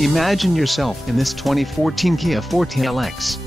Imagine yourself in this 2014 Kia Forte LX.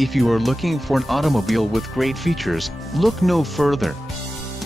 If you are looking for an automobile with great features, look no further.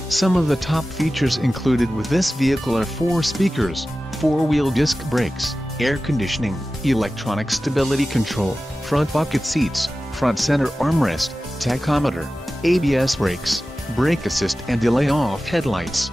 Some of the top features included with this vehicle are 4 speakers, 4-wheel disc brakes, air conditioning, electronic stability control, front bucket seats, front center armrest, tachometer, ABS brakes, brake assist and delay-off headlights.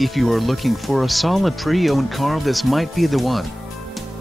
If you are looking for a solid pre-owned car this might be the one.